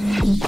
Ugh.